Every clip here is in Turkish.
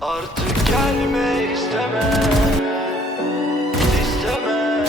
Artık gelme istemem İstemem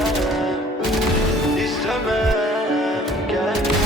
İstemem Gelme.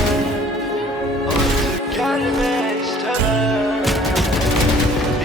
Artık gelme istemem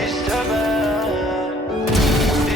İstemem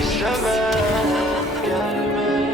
İstemem Gelme.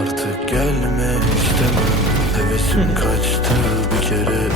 Artık gelme istemem Hevesim kaçtı bir kere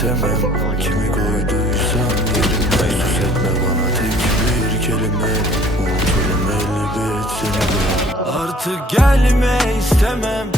istemem. Kimi koyduysan yerime Sus etme bana. Tek bir kelime Unuturum elbet seni. Artık gelme istemem.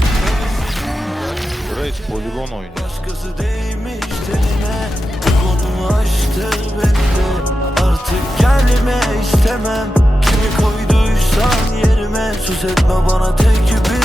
Reis poligon oynuyor. Başkası değmiş tenime. Bu konu açtı beni de. Artık gelme istemem. Kimi koyduysan yerime Sus etme bana. Tek bir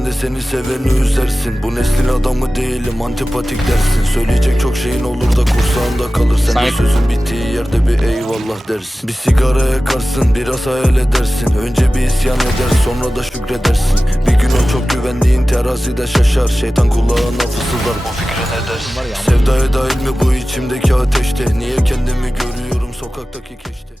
seni seveni üzersin Bu neslin adamı değilim antipatik dersin. Söyleyecek çok şeyin olur da kursağında kalır Sen de sözün bittiği yerde bir eyvallah dersin. Bir sigara yakarsın biraz hayal edersin. Önce bir isyan eder sonra da şükredersin. Bir gün o çok güvendiğin terazide şaşar. Şeytan kulağına fısıldar. Bu fikre ne dersin? Sevdaya dahil mi bu içimdeki ateşte? Niye kendimi görüyorum sokaktaki keşte